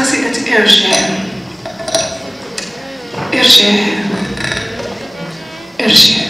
قصيدة ارجع ارجع ارجع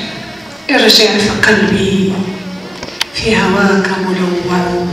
ارجع فقلبي في هواك ملوع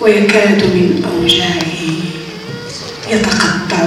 ويكاد من أوجاعه يتقطع.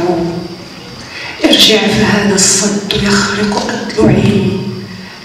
ارجع فهذا الصد يخرق أضلعي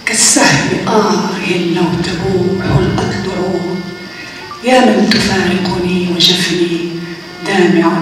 كالسهم آه لو تبوح الأضلع يا من تفارقني وجفني دامع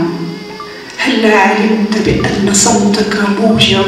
هل علمت بأن صمتك موجع؟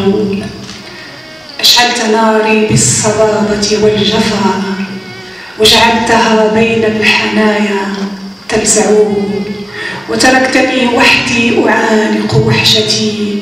أشعلت ناري بالصبابة والجفا. وجعلتها بين الحنايا تلزع. وتركتني وحدي أعانق وحشتي.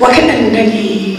وكأنني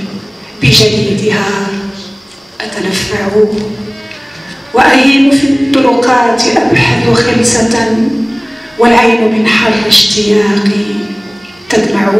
بجليدها أتنفع. وأهيم في الطرقات أبحث خلسة. والعين من حر اشتياقي تدمع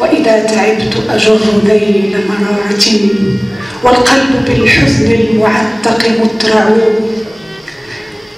وإذا تعبت أجر ذيل مرارة والقلب بالحزن المعتق مترع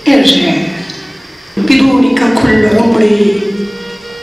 ارجع بدونك كل عمري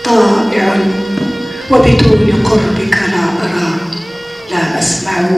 طائع وبدون قربك لا أرى لا أسمع.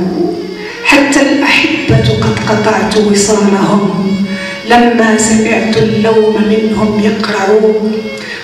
حتى الأحبة قد قطعت وصالهم لما سمعت اللوم منهم يقرع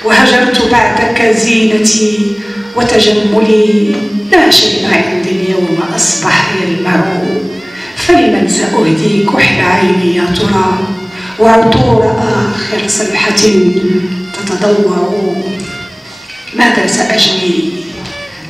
وهجرت بعدك زينتي وتجملي لا شيء عندي اليوم أصبح يلمع فلمن سأهدي كحل عيني يا ترى؟ وعطور آخر صيحة تتضوع. ماذا سأجني؟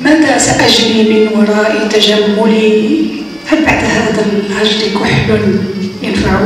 ماذا سأجني من وراء تجملي؟ هل بعد هذا الهجر كحل ينفع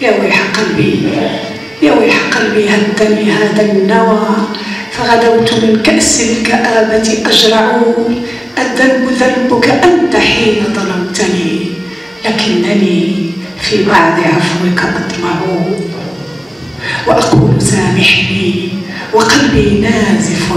يا ويح قلبي يا ويح قلبي هدني هذا النوى فغدوت من كأس الكآبة أجرع الذنب ذنبك أنت حين ظلمتني لكنني في بعد عفوك أطمع. وأقول سامحني وقلبي نازف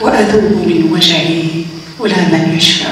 وأذوب من وجعي ولا من يشفع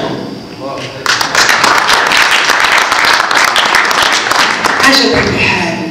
عجبا لحالي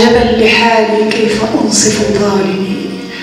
عجبا لحالي كيف أنصف ظالمي؟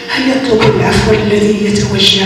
هل يطلب العفو الذي يتوجع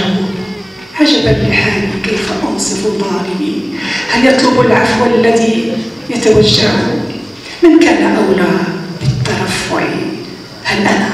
عجبا لحالي كيف أنصف ظالمي؟ هل يطلب العفو الذي يتوجع من كان أولى بالترفع؟ هل أنا؟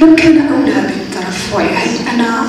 من كان أولى بالترفع؟ هل أنا؟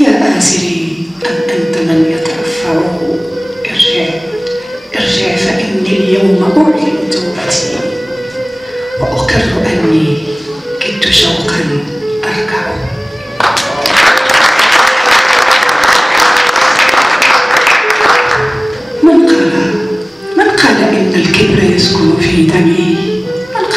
يا آسري أم أنت من يترفع؟ ارجع ارجع فإني اليوم أعلن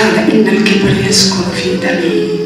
قال إن الكبر يسكن في دمي.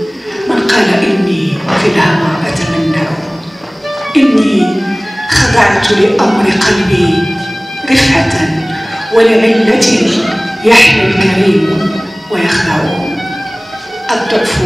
من قال إني في الهوى أتمنى إني خضعت لأمر قلبي رفعة ولعلة يحمي الكريم ويخدع الضعف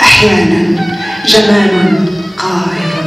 أحيانا جمال قاهر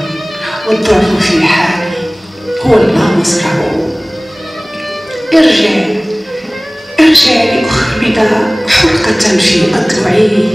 والضعف في حالي هو المصرع. ارجع ارجع لأخمد حلقة في أضلعي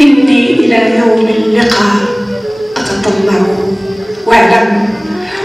إني إلى يوم اللقاء أتطلع واعلم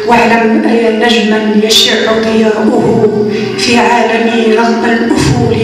واعلم أي نجما يشع ضياؤه في عالمي رغم الأفول.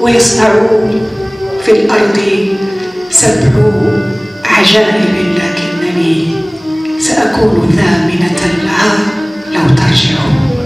ويصنع في الأرض سبع عجائب لكنني سأكون ثامنة لها لو ترجعوا.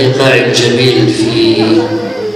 الإيقاع الجميل في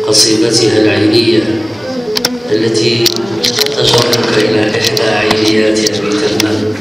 قصيدتها العينية التي تجرك إلى إحدى عينيات أبي تمام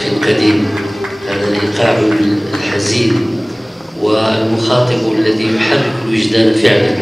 في القديم. هذا الإيقاع الحزين والمخاطب الذي يحرك الوجدان فعلا.